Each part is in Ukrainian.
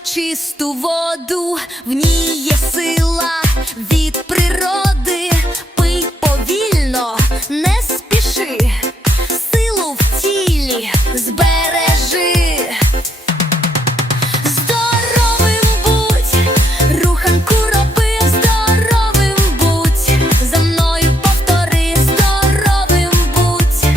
чисту воду, в ній є сила.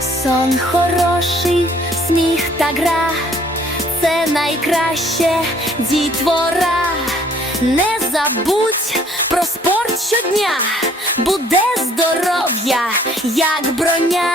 Сон хороший, сміх та гра, це найкраще дітвора. Не забудь про спорт щодня, буде здоров'я, як броня.